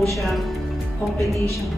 po siya competition.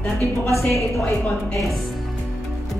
Dati po kasi ito ay contest.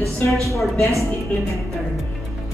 The search for best implementer.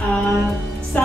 Uh, sa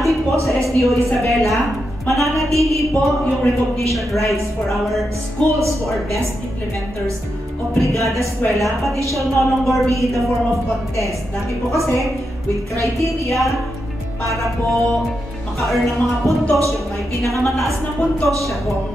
atin po sa SDO Isabela, mananatili po yung recognition rights for our schools who are best implementers of Brigada Eskwela, but it shall no longer be in the form of contest. Dati po kasi, with criteria, para po maka-earn ng mga puntos, yung may pinakamataas na puntos siya po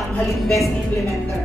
ang tatanghalin best implementer.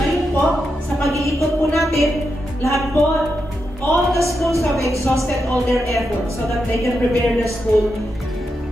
Ngayon po, sa pag-iikot po natin, lahat po, all the schools have exhausted all their efforts so that they can prepare the school.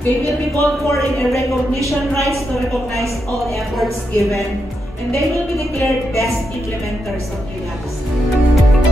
They will be called for in a recognition rights to recognize all efforts given. And they will be declared best implementers of Trilags.